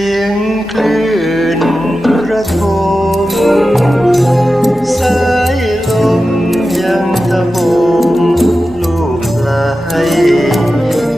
ียงคลื่นระทมสายลมยังตะโบมลูบไหล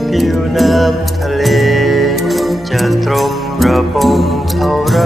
ผิวน้ำทะเล จะตรมระบมเท่าไร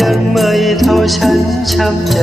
ยังไม่เท่าฉันช้ำใจ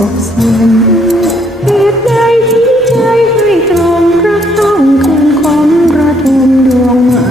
สุขสันเหตุใดทิ้งใจให้ตรงรักต้องคืนความระทมดวงมา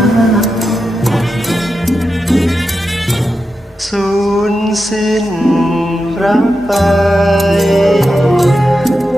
สูญสิ้นรักไป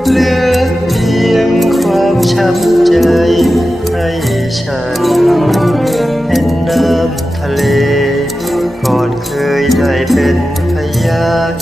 เหลือเพียงความช้ำใจให้ฉันเห็นน้ำทะเล ก่อนเคยได้เป็น พยาน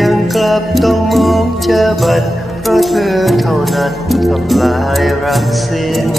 ยังกลับต้องมองเจอบัดเพราะเธอเท่านั้นทำลายรักสิ้น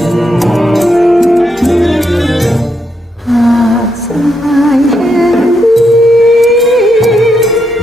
หากสายแห่งนี้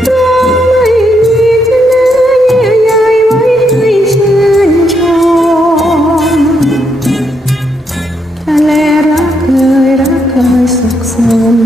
เราไม่มีจะเหลือเยื่อใยไว้ให้ชื่นชมทะเลรักเคยรักเคยสุขสม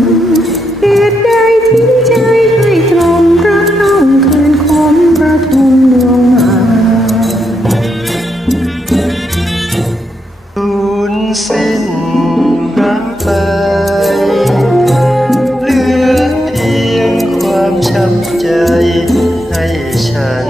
ให้ฉัน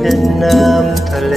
เป็นน้ำทะเล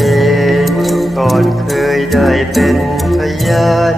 ก่อนเคยได้เป็นพยาน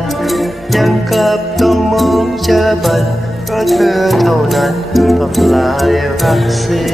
ยังกลับต้องมองเจอบัดเพราะเธอเท่านั้นทำลายรักสิ้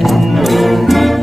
น